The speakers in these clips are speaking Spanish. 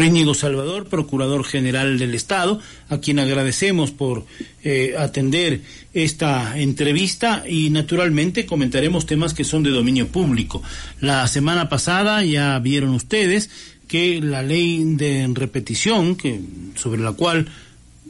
Íñigo Salvador, Procurador General del Estado, a quien agradecemos por eh, atender esta entrevista y naturalmente comentaremos temas que son de dominio público. La semana pasada ya vieron ustedes que la ley de repetición, que sobre la cual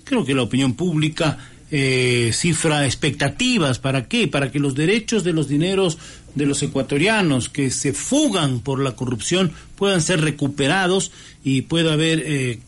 creo que la opinión pública eh, cifra expectativas. ¿Para qué? Para que los derechos de los dineros de los ecuatorianos que se fugan por la corrupción puedan ser recuperados y pueda haber eh,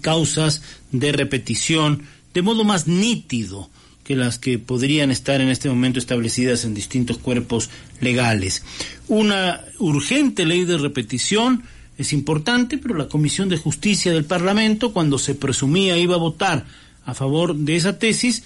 causas de repetición de modo más nítido que las que podrían estar en este momento establecidas en distintos cuerpos legales. Una urgente ley de repetición es importante, pero la Comisión de Justicia del Parlamento, cuando se presumía iba a votar a favor de esa tesis,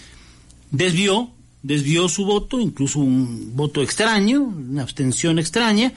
desvió, desvió su voto, incluso un voto extraño, una abstención extraña,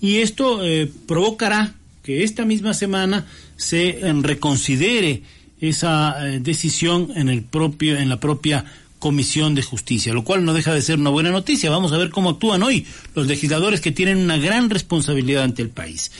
y esto eh, provocará que esta misma semana se eh, reconsidere esa eh, decisión en el propio, en la propia Comisión de Justicia, lo cual no deja de ser una buena noticia. Vamos a ver cómo actúan hoy los legisladores que tienen una gran responsabilidad ante el país.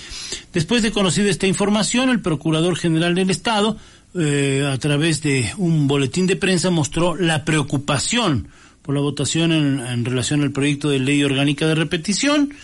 Después de conocida esta información, el Procurador General del Estado a través de un boletín de prensa mostró la preocupación por la votación en, relación al proyecto de ley orgánica de repetición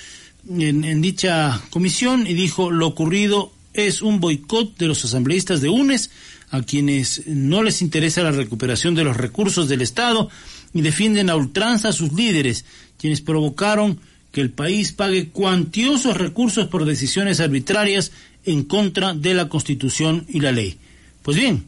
en, dicha comisión y dijo lo ocurrido es un boicot de los asambleístas de UNES a quienes no les interesa la recuperación de los recursos del Estado y defienden a ultranza a sus líderes, quienes provocaron que el país pague cuantiosos recursos por decisiones arbitrarias en contra de la Constitución y la ley. Pues bien,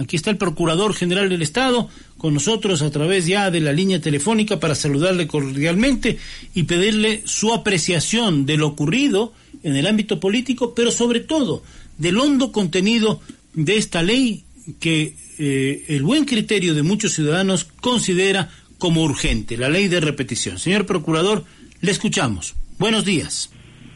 aquí está el Procurador General del Estado con nosotros a través ya de la línea telefónica para saludarle cordialmente y pedirle su apreciación de lo ocurrido en el ámbito político, pero sobre todo del hondo contenido de esta ley que eh, el buen criterio de muchos ciudadanos considera como urgente, la ley de repetición. Señor Procurador, le escuchamos. Buenos días.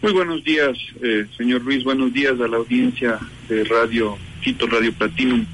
Muy buenos días, eh, señor Ruiz. Buenos días a la audiencia de Radio Quito Radio Platinum.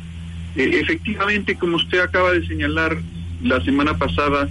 Eh, efectivamente, como usted acaba de señalar, la semana pasada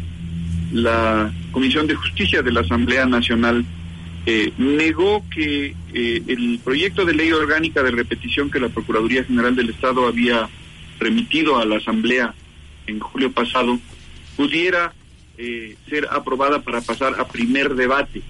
la Comisión de Justicia de la Asamblea Nacional eh, negó que eh, el proyecto de ley orgánica de repetición que la Procuraduría General del Estado había remitido a la Asamblea en julio pasado pudiera ser aprobada para pasar a primer debate.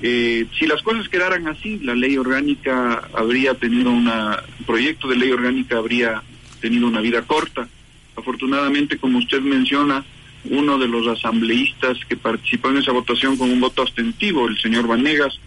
Eh, si las cosas quedaran así, la ley orgánica habría tenido una, proyecto de ley orgánica habría tenido una vida corta. Afortunadamente, como usted menciona, uno de los asambleístas que participó en esa votación con un voto abstentivo, el señor Vanegas,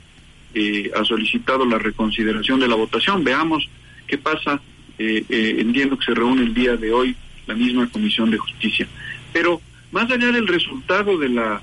eh, ha solicitado la reconsideración de la votación. Veamos qué pasa. Eh, entiendo que se reúne el día de hoy la misma Comisión de Justicia. Pero más allá del resultado de la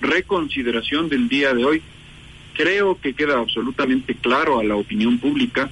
reconsideración del día de hoy, creo que queda absolutamente claro a la opinión pública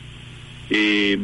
eh,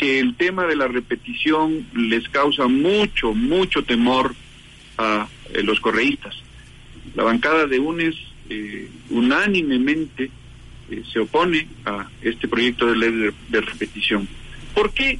que el tema de la repetición les causa mucho, mucho temor a eh, los correístas. La bancada de UNES eh, unánimemente se opone a este proyecto de ley de repetición. ¿Por qué?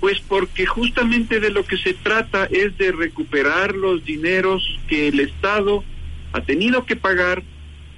Pues porque justamente de lo que se trata es de recuperar los dineros que el Estado ha tenido que pagar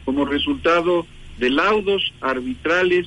como resultado de laudos arbitrales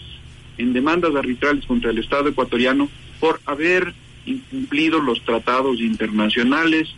en demandas arbitrales contra el Estado ecuatoriano por haber incumplido los tratados internacionales,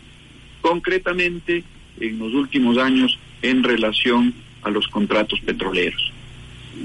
concretamente en los últimos años en relación a los contratos petroleros.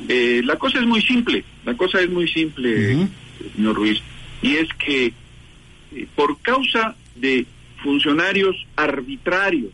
Eh, la cosa es muy simple, la cosa es muy simple, señor Ruiz, y es que eh, por causa de funcionarios arbitrarios,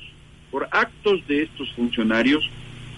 por actos de estos funcionarios,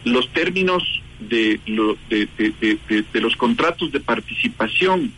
los términos de, de, los contratos de participación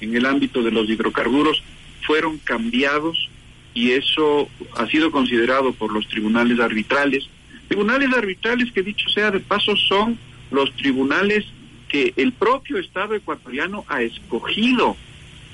en el ámbito de los hidrocarburos fueron cambiados y eso ha sido considerado por los tribunales arbitrales. Tribunales arbitrales que dicho sea de paso son los tribunales que el propio Estado ecuatoriano ha escogido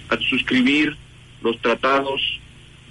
al suscribir los tratados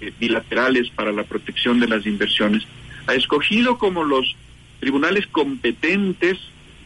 eh, bilaterales para la protección de las inversiones, ha escogido como los tribunales competentes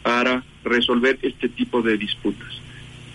para resolver este tipo de disputas.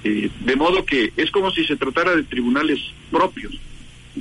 Eh, de modo que es como si se tratara de tribunales propios.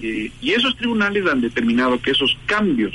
Eh, y esos tribunales han determinado que esos cambios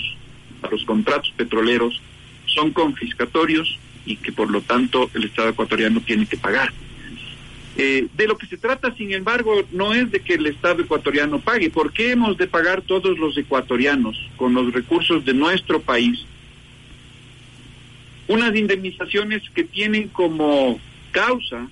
a los contratos petroleros son confiscatorios y que por lo tanto el Estado ecuatoriano tiene que pagar. Eh, de lo que se trata, sin embargo, no es de que el Estado ecuatoriano pague. ¿Por qué hemos de pagar todos los ecuatorianos con los recursos de nuestro país unas indemnizaciones que tienen como causa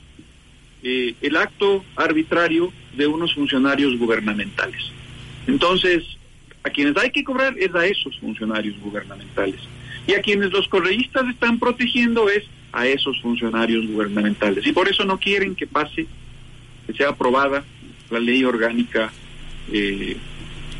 eh, el acto arbitrario de unos funcionarios gubernamentales? Entonces, a quienes hay que cobrar es a esos funcionarios gubernamentales. Y a quienes los correístas están protegiendo es a esos funcionarios gubernamentales. Y por eso no quieren que pase, que sea aprobada la ley orgánica eh,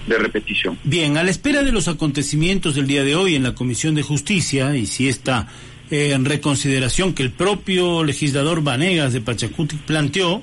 de repetición. Bien, a la espera de los acontecimientos del día de hoy en la Comisión de Justicia y si esta en reconsideración que el propio legislador Vanegas de Pachacuti planteó,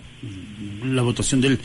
la votación del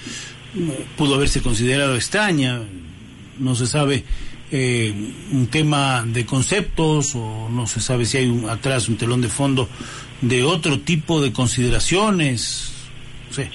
pudo haberse considerado extraña, no se sabe eh, un tema de conceptos o no se sabe si hay un, atrás un telón de fondo de otro tipo de consideraciones, sé,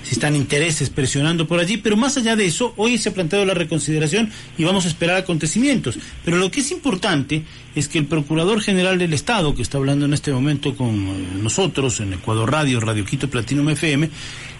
si están intereses presionando por allí, pero más allá de eso, hoy se ha planteado la reconsideración y vamos a esperar acontecimientos. Pero lo que es importante es que el Procurador General del Estado, que está hablando en este momento con nosotros en Ecuador Radio, Radio Quito Platinum FM,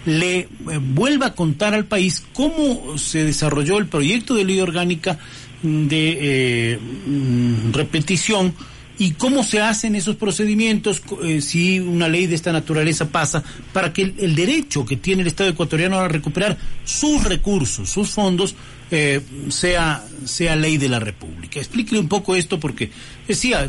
le eh, vuelva a contar al país cómo se desarrolló el proyecto de ley orgánica de eh, mm, repetición y cómo se hacen esos procedimientos eh, si una ley de esta naturaleza pasa para que el, derecho que tiene el Estado ecuatoriano a recuperar sus recursos, sus fondos, eh, sea, sea ley de la República. Explíquele un poco esto porque decía,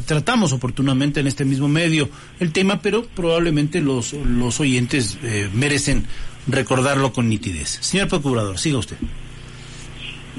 tratamos oportunamente en este mismo medio el tema, pero probablemente los, los oyentes merecen recordarlo con nitidez. Señor Procurador, siga usted.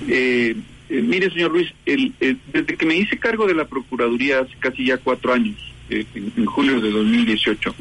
Eh eh, mire, señor Luis, el, desde que me hice cargo de la Procuraduría hace casi ya cuatro años, eh, en, julio de 2018,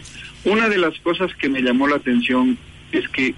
una de las cosas que me llamó la atención es que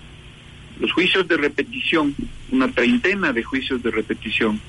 los juicios de repetición, una treintena de juicios de repetición,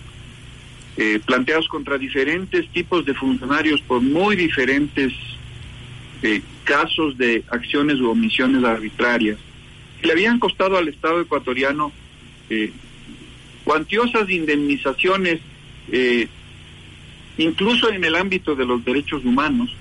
eh, planteados contra diferentes tipos de funcionarios por muy diferentes casos de acciones u omisiones arbitrarias, le habían costado al Estado ecuatoriano cuantiosas indemnizaciones, eh, incluso en el ámbito de los derechos humanos,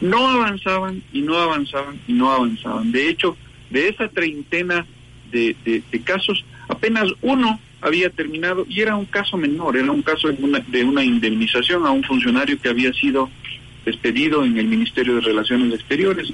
no avanzaban y no avanzaban y no avanzaban. De hecho, de esa treintena de, casos, apenas uno había terminado y era un caso menor, era un caso de una, de una indemnización a un funcionario que había sido despedido en el Ministerio de Relaciones Exteriores,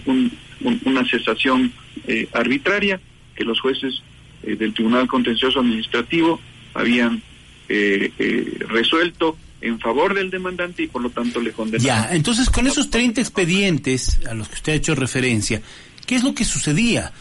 una cesación eh, arbitraria que los jueces eh, del Tribunal Contencioso Administrativo habían eh, eh, resuelto en favor del demandante y por lo tanto le condenaron. Ya, entonces con esos 30 expedientes a los que usted ha hecho referencia, ¿qué es lo que sucedía?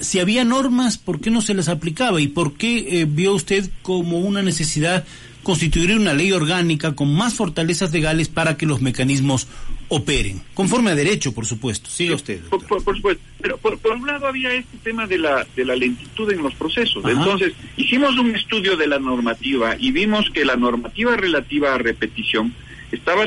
Si había normas, ¿por qué no se las aplicaba? ¿Y por qué eh, vio usted como una necesidad constituir una ley orgánica con más fortalezas legales para que los mecanismos operen, conforme a derecho, por supuesto. Siga usted. Por, supuesto. Pero por, un lado había este tema de la, de la lentitud en los procesos. Entonces, hicimos un estudio de la normativa y vimos que la normativa relativa a repetición estaba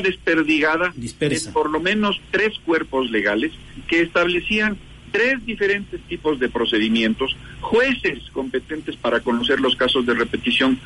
desperdigada en por lo menos tres cuerpos legales que establecían tres diferentes tipos de procedimientos, jueces competentes para conocer los casos de repetición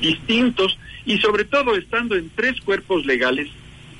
distintos y sobre todo estando en tres cuerpos legales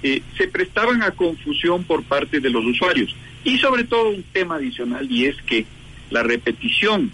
eh, se prestaban a confusión por parte de los usuarios. Y sobre todo un tema adicional y es que la repetición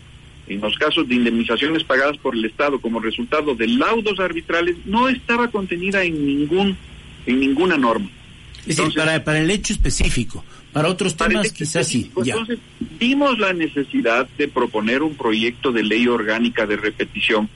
en los casos de indemnizaciones pagadas por el Estado como resultado de laudos arbitrales no estaba contenida en ningún en ninguna norma. Es decir, para, para el hecho específico, para otros temas quizás sí. Entonces, vimos la necesidad de proponer un proyecto de ley orgánica de repetición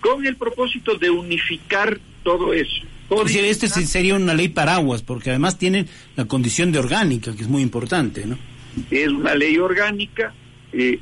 con el propósito de unificar todo eso. Este sería una ley paraguas, porque además tiene la condición de orgánica, que es muy importante, ¿no? Es una ley orgánica, eh,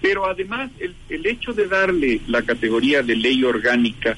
pero además el, el, hecho de darle la categoría de ley orgánica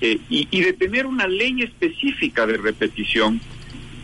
eh, y, y de tener una ley específica de repetición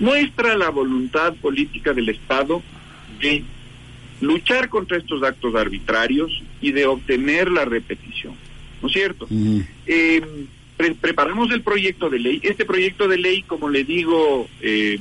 muestra la voluntad política del Estado de luchar contra estos actos arbitrarios y de obtener la repetición. ¿no es cierto? Eh, preparamos el proyecto de ley. Este proyecto de ley, como le digo, eh,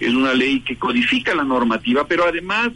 es una ley que codifica la normativa, pero además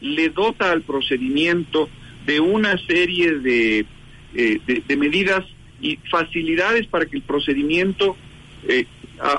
le dota al procedimiento de una serie de, eh, de, medidas y facilidades para que el procedimiento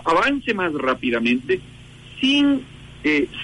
avance más rápidamente sin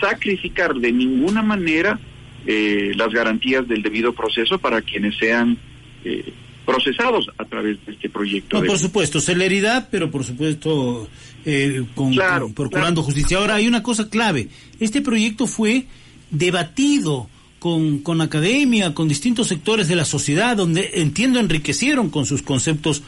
sacrificar de ninguna manera eh, las garantías del debido proceso para quienes sean eh, procesados a través de este proyecto. No, por supuesto, celeridad, pero por supuesto eh, con, procurando justicia. Ahora, hay una cosa clave. Este proyecto fue debatido con, con academia, con distintos sectores de la sociedad, donde entiendo enriquecieron con sus conceptos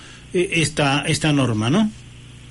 esta, esta norma, ¿no?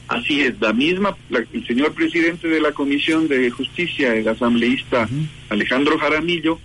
Así es, la misma, el señor presidente de la Comisión de Justicia, el asambleísta Alejandro Jaramillo,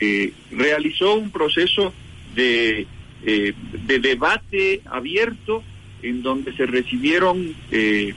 eh, realizó un proceso de, eh, de debate abierto en donde se recibieron eh,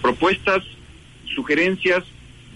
propuestas, sugerencias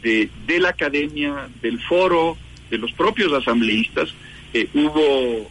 de, de la academia, del foro, de los propios asambleístas. hubo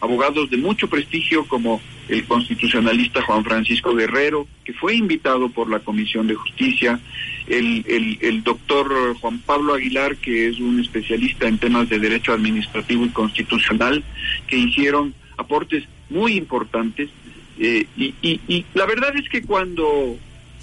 abogados de mucho prestigio como el constitucionalista Juan Francisco Guerrero, que fue invitado por la Comisión de Justicia, el, el, doctor Juan Pablo Aguilar, que es un especialista en temas de derecho administrativo y constitucional, que hicieron aportes muy importantes. Eh, y, la verdad es que cuando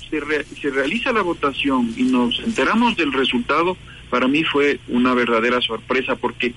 se, se realiza la votación y nos enteramos del resultado, para mí fue una verdadera sorpresa, porque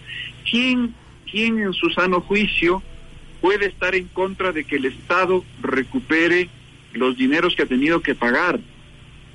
¿quién, quién en su sano juicio puede estar en contra de que el Estado recupere los dineros que ha tenido que pagar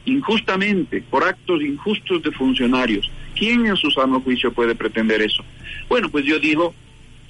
injustamente por actos injustos de funcionarios. ¿Quién en su sano juicio puede pretender eso? Bueno, pues yo digo,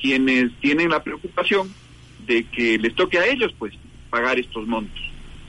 quienes tienen la preocupación de que les toque a ellos, pues, pagar estos montos.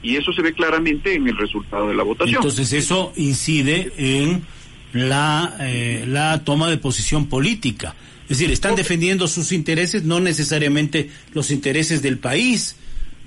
Y eso se ve claramente en el resultado de la votación. Entonces eso incide en la, eh, la toma de posición política. Es decir, están defendiendo sus intereses, no necesariamente los intereses del país,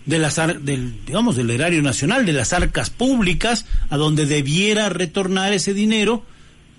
de las del, digamos, del erario nacional, de las arcas públicas, a donde debiera retornar ese dinero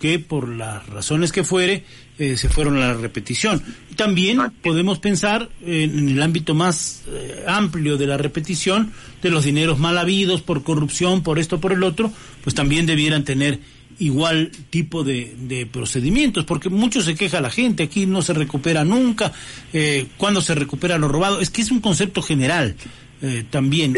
que por las razones que fuere eh, se fueron a la repetición. También podemos pensar en, el ámbito más eh, amplio de la repetición de los dineros mal habidos por corrupción, por esto, por el otro, pues también debieran tener igual tipo de, de, procedimientos, porque mucho se queja la gente, aquí no se recupera nunca, eh, cuando se recupera lo robado, es que es un concepto general eh, también,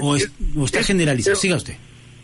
o, está generalizado, siga usted.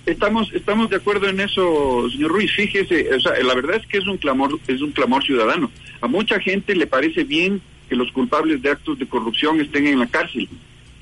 Estamos, estamos de acuerdo en eso, señor Ruiz, fíjese, o sea, la verdad es que es un clamor, es un clamor ciudadano. A mucha gente le parece bien que los culpables de actos de corrupción estén en la cárcel.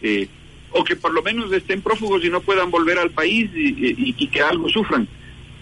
Eh, o que por lo menos estén prófugos y no puedan volver al país y que algo sufran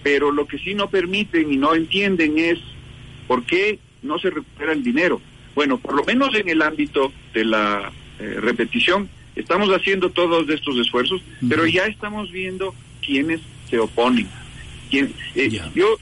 pero lo que sí no permiten y no entienden es por qué no se recupera el dinero. Bueno, por lo menos en el ámbito de la eh, repetición, estamos haciendo todos estos esfuerzos, pero ya estamos viendo quiénes se oponen. Quién, eh, yo,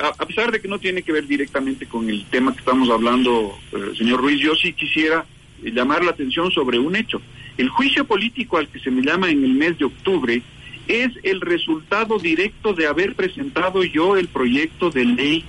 a, pesar de que no tiene que ver directamente con el tema que estamos hablando, eh, señor Ruiz, yo sí quisiera llamar la atención sobre un hecho. El juicio político al que se me llama en el mes de octubre es el resultado directo de haber presentado yo el proyecto de ley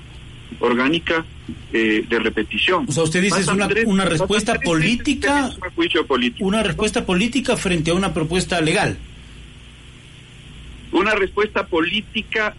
orgánica eh, de repetición. O sea, usted dice es una, una respuesta política, una respuesta política frente a una propuesta legal. Una respuesta política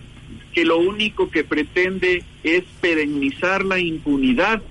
que lo único que pretende es perennizar la impunidad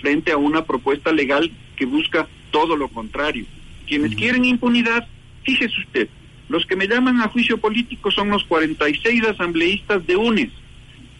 frente a una propuesta legal que busca todo lo contrario. Quienes quieren impunidad, fíjese usted, los que me llaman a juicio político son los 46 asambleístas de UNES.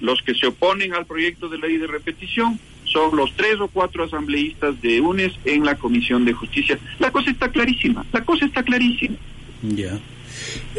Los que se oponen al proyecto de ley de repetición son los tres o cuatro asambleístas de UNES en la Comisión de Justicia. La cosa está clarísima, la cosa está clarísima. Ya.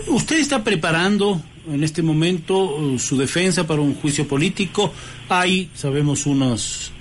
¿Usted está preparando en este momento uh, su defensa para un juicio político? Hay, sabemos, unas,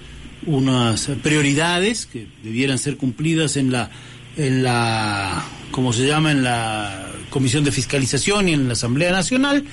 unas prioridades que debieran ser cumplidas en la, en la, ¿cómo se llama? En la Comisión de Fiscalización y en la Asamblea Nacional,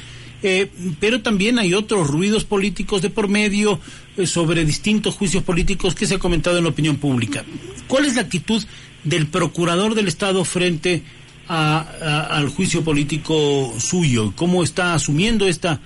eh, pero también hay otros ruidos políticos de por medio eh, sobre distintos juicios políticos que se ha comentado en la opinión pública. ¿Cuál es la actitud del procurador del Estado frente al juicio político suyo? ¿Cómo está asumiendo esta,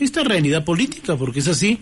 esta realidad política? Porque es así.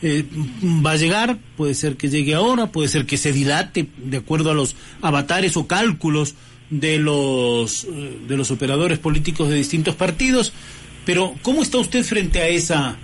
Eh, va a llegar, puede ser que llegue ahora, puede ser que se dilate de acuerdo a los avatares o cálculos de los, de los operadores políticos de distintos partidos, pero ¿cómo está usted frente a esa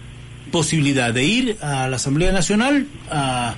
posibilidad de ir a la Asamblea Nacional a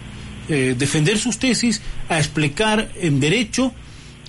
eh, defender sus tesis, a explicar en derecho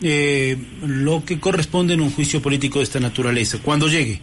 eh, lo que corresponde en un juicio político de esta naturaleza, cuando llegue?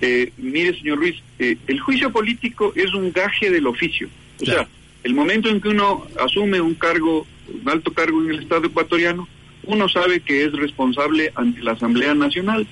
Eh, mire, señor Ruiz, el juicio político es un gaje del oficio. O sea, el momento en que uno asume un cargo, un alto cargo en el Estado ecuatoriano, uno sabe que es responsable ante la Asamblea Nacional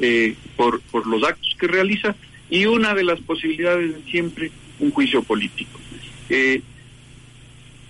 eh, por, por los actos que realiza y una de las posibilidades es siempre un juicio político.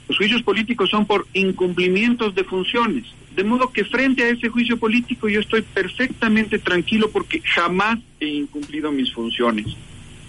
Los juicios políticos son por incumplimientos de funciones, de modo que frente a ese juicio político yo estoy perfectamente tranquilo porque jamás he incumplido mis funciones.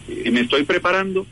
Eh, me estoy preparando,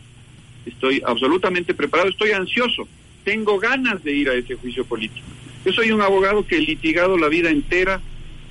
estoy absolutamente preparado, estoy ansioso, tengo ganas de ir a ese juicio político. Yo soy un abogado que he litigado la vida entera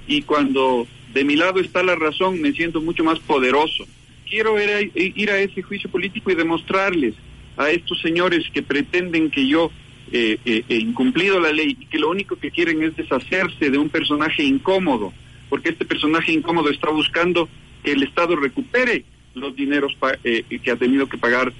y cuando de mi lado está la razón me siento mucho más poderoso. Quiero ir a, ese juicio político y demostrarles a estos señores que pretenden que yo eh, eh, he incumplido la ley y que lo único que quieren es deshacerse de un personaje incómodo, porque este personaje incómodo está buscando que el Estado recupere los dineros eh, que ha tenido que pagar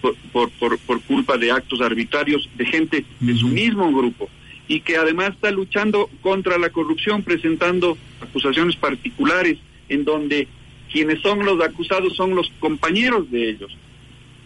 por, por, por, culpa de actos arbitrarios de gente de su mismo grupo y que además está luchando contra la corrupción presentando acusaciones particulares en donde quienes son los acusados son los compañeros de ellos.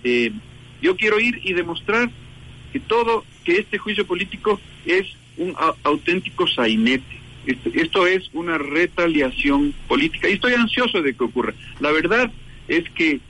Eh, yo quiero ir y demostrar que todo, que este juicio político es un auténtico sainete. Este, esto es una retaliación política y estoy ansioso de que ocurra. La verdad es que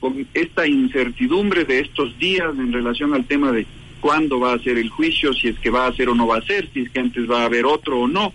con esta incertidumbre de estos días en relación al tema de cuándo va a ser el juicio, si es que va a ser o no va a ser, si es que antes va a haber otro o no.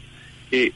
Eh,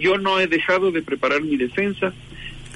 yo no he dejado de preparar mi defensa.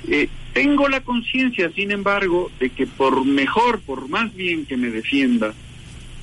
Eh, tengo la conciencia, sin embargo, de que por mejor, por más bien que me defienda,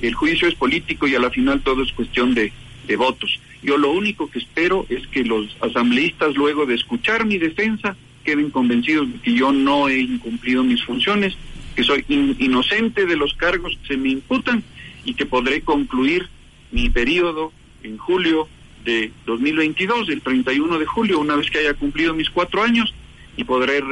el juicio es político y a la final todo es cuestión de, votos. Yo lo único que espero es que los asambleístas, luego de escuchar mi defensa, queden convencidos de que yo no he incumplido mis funciones, que soy inocente de los cargos que se me imputan y que podré concluir mi periodo en julio de 2022, el 31 de julio, una vez que haya cumplido mis cuatro años, y podré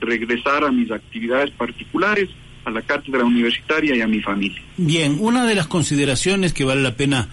regresar a mis actividades particulares, a la cátedra universitaria y a mi familia. Bien, una de las consideraciones que vale la pena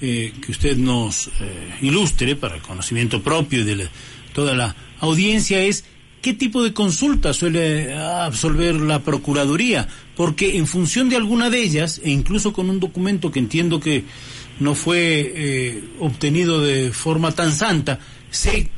eh, que usted nos eh, ilustre para el conocimiento propio de toda la audiencia es ¿Qué tipo de consulta suele absolver la Procuraduría? Porque en función de alguna de ellas, e incluso con un documento que entiendo que no fue eh, obtenido de forma tan santa, se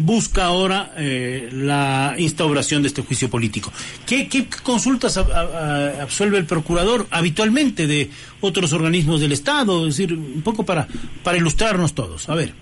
busca ahora eh, la instauración de este juicio político. ¿Qué, consultas absuelve el procurador habitualmente de otros organismos del Estado? Es decir, un poco para, para ilustrarnos todos. A ver.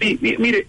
Mire,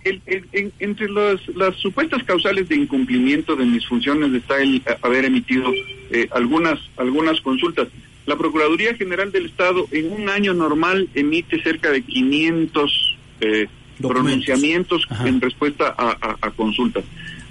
entre las supuestas causales de incumplimiento de mis funciones está el haber emitido eh, algunas algunas consultas. La Procuraduría General del Estado en un año normal emite cerca de 500 eh, pronunciamientos en respuesta a, consultas.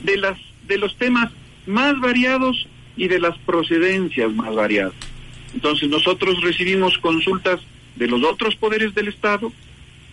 De las de los temas más variados y de las procedencias más variadas. Entonces nosotros recibimos consultas de los otros poderes del Estado,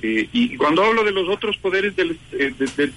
eh, y cuando hablo de los otros poderes, del, eh,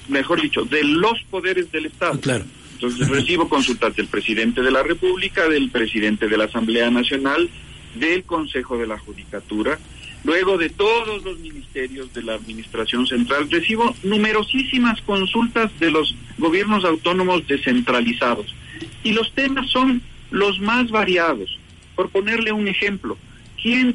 mejor dicho, de los poderes del Estado. Claro. Entonces recibo consultas del presidente de la República, del presidente de la Asamblea Nacional, del Consejo de la Judicatura, luego de todos los ministerios de la Administración Central. Recibo numerosísimas consultas de los gobiernos autónomos descentralizados. Y los temas son los más variados. Por ponerle un ejemplo, ¿quién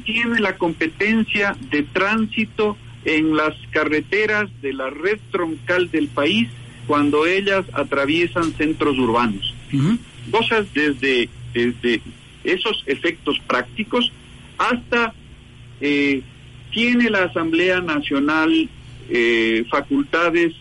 tiene la competencia de tránsito en las carreteras de la red troncal del país cuando ellas atraviesan centros urbanos. Cosas desde, desde esos efectos prácticos hasta eh, tiene la Asamblea Nacional eh, facultades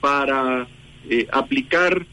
para eh, aplicar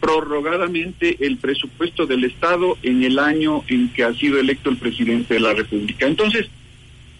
prorrogadamente el presupuesto del Estado en el año en que ha sido electo el presidente de la República. Entonces,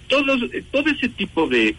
todo, todo ese tipo de,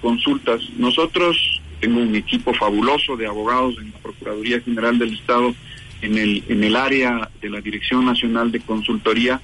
consultas, nosotros tengo un equipo fabuloso de abogados en la Procuraduría General del Estado, en el, en el área de la Dirección Nacional de Consultoría,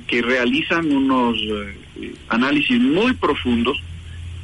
que realizan unos eh, análisis muy profundos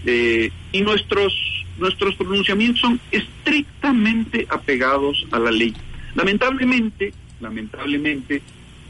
eh, y nuestros, nuestros pronunciamientos son estrictamente apegados a la ley. Lamentablemente, lamentablemente,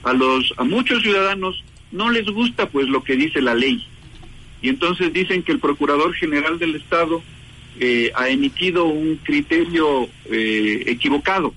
a los a muchos ciudadanos no les gusta pues lo que dice la ley y entonces dicen que el Procurador General del Estado eh, ha emitido un criterio eh, equivocado.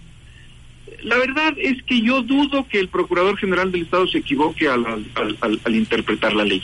La verdad es que yo dudo que el Procurador General del Estado se equivoque al, al, interpretar la ley.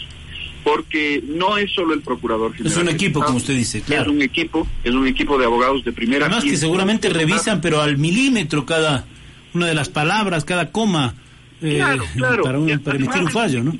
Porque no es solo el Procurador General. Es un equipo, como usted dice, claro. Es un equipo, es un equipo de abogados de primera. Además que seguramente revisan, pero al milímetro cada una de las palabras, cada coma, eh, claro, para, permitir un fallo, ¿no?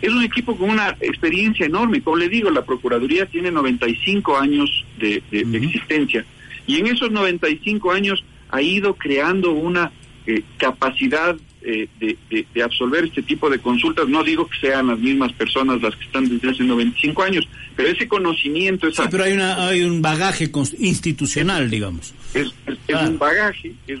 es un equipo con una experiencia enorme. Como le digo, la Procuraduría tiene 95 años de, existencia y en esos 95 años ha ido creando una eh, capacidad eh, de, de, absolver este tipo de consultas. No digo que sean las mismas personas las que están desde hace 95 años, pero ese conocimiento... Esa, sí, pero hay, una, hay un bagaje institucional, digamos. Es, es, un bagaje, es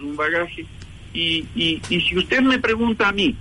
un bagaje. Y, y, y si usted me pregunta a mí,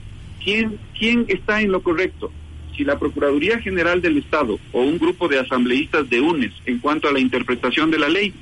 ¿quién, ¿quién está en lo correcto? Si la Procuraduría General del Estado o un grupo de asambleístas de UNES en cuanto a la interpretación de la ley,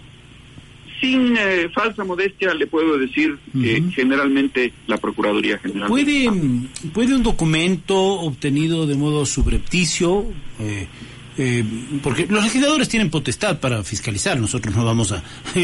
sin eh, falsa modestia le puedo decir que generalmente la Procuraduría General. ¿Puede, ¿Puede un documento obtenido de modo subrepticio eh, eh, porque los legisladores tienen potestad para fiscalizar, nosotros no vamos a,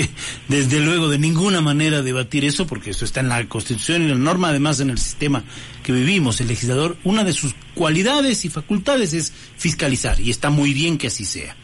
desde luego, de ninguna manera debatir eso, porque eso está en la Constitución y en la norma, además en el sistema que vivimos. El legislador, una de sus cualidades y facultades es fiscalizar, y está muy bien que así sea.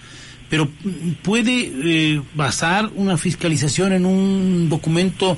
Pero puede eh, basar una fiscalización en un documento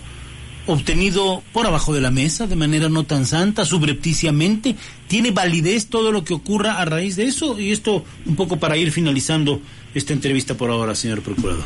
obtenido por abajo de la mesa, de manera no tan santa, subrepticiamente? ¿Tiene validez todo lo que ocurra a raíz de eso? Y esto un poco para ir finalizando esta entrevista por ahora, señor Procurador.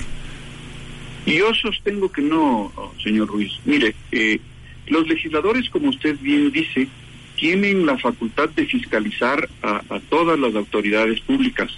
Yo sostengo que no, señor Ruiz. Mire, eh, los legisladores, como usted bien dice, tienen la facultad de fiscalizar a, todas las autoridades públicas,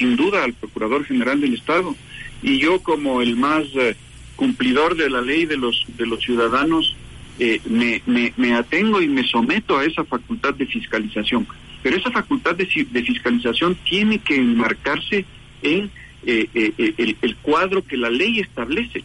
sin duda al Procurador General del Estado. Y yo como el más... Eh, cumplidor de la ley de los, de los ciudadanos, eh, me, me, atengo y me someto a esa facultad de fiscalización. Pero esa facultad de, de fiscalización tiene que enmarcarse en eh, eh, el, cuadro que la ley establece.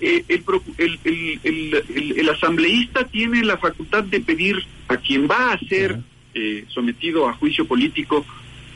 El, el, el, asambleísta tiene la facultad de pedir a quien va a ser sometido a juicio político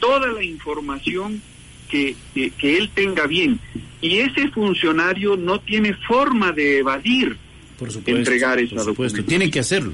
toda la información que, que, él tenga bien. Y ese funcionario no tiene forma de evadir por entregar esa por supuesto. Tiene que hacerlo.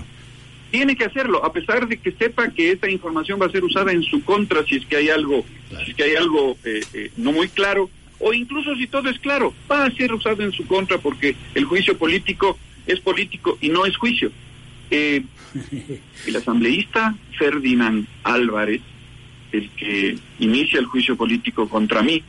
Tiene que hacerlo, a pesar de que sepa que esta información va a ser usada en su contra si es que hay algo, si es que hay algo eh, eh, no muy claro, o incluso si todo es claro, va a ser usado en su contra porque el juicio político es político y no es juicio. Eh, el asambleísta Ferdinand Álvarez el que inicia el juicio político contra mí,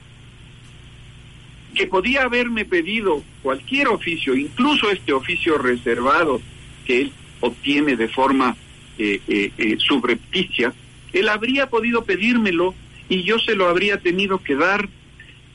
que podía haberme pedido cualquier oficio, incluso este oficio reservado que él obtiene de forma eh, eh, eh, subrepticia, él habría podido pedírmelo y yo se lo habría tenido que dar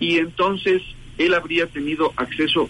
y entonces él habría tenido acceso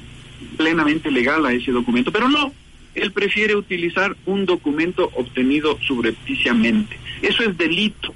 plenamente legal a ese documento, pero no, él prefiere utilizar un documento obtenido subrepticiamente. Eso es delito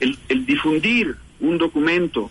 el, difundir un documento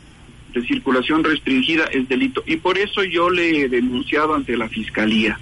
de circulación restringida es delito y por eso yo le he denunciado ante la Fiscalía.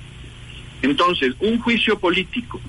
Entonces, un juicio político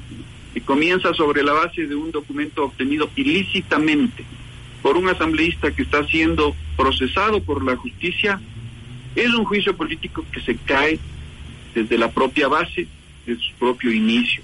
que comienza sobre la base de un documento obtenido ilícitamente por un asambleísta que está siendo procesado por la justicia, es un juicio político que se cae desde la propia base, de su propio inicio.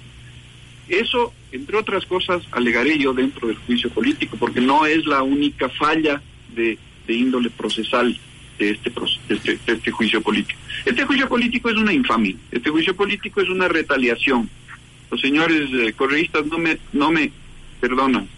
Eso, entre otras cosas, alegaré yo dentro del juicio político, porque no es la única falla de, índole procesal de este, este, este, juicio político. Este juicio político es una infamia, este juicio político es una retaliación. Los señores eh, correístas no me, no me perdonan.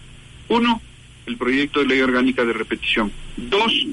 Uno, el proyecto de ley orgánica de repetición. Dos,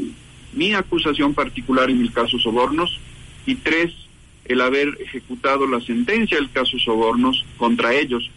mi acusación particular en el caso Sobornos. Y tres, el haber ejecutado la sentencia del caso Sobornos contra ellos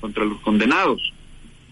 contra los condenados,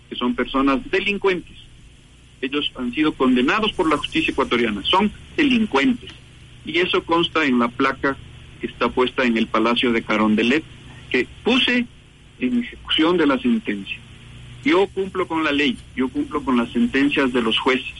que son personas delincuentes. Ellos han sido condenados por la justicia ecuatoriana, son delincuentes. Y eso consta en la placa que está puesta en el Palacio de Carondelet, que puse en ejecución de la sentencia. Yo cumplo con la ley, yo cumplo con las sentencias de los jueces.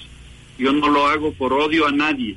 Yo no lo hago por odio a nadie.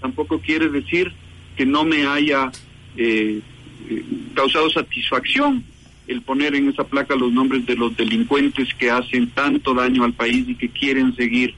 Tampoco quiere decir que no me haya eh, eh, causado satisfacción el poner en esa placa los nombres de los delincuentes que hacen tanto daño al país y que quieren seguir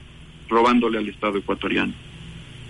robándole al Estado ecuatoriano.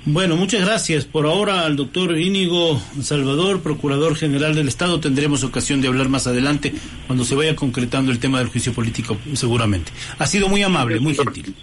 Bueno, muchas gracias. Por ahora al doctor Íñigo Salvador, Procurador General del Estado. Tendremos ocasión de hablar más adelante cuando se vaya concretando el tema del juicio político, seguramente. Ha sido muy amable, muy gentil.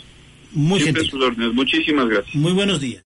Muy gentil. Muchísimas gracias. Muy buenos días.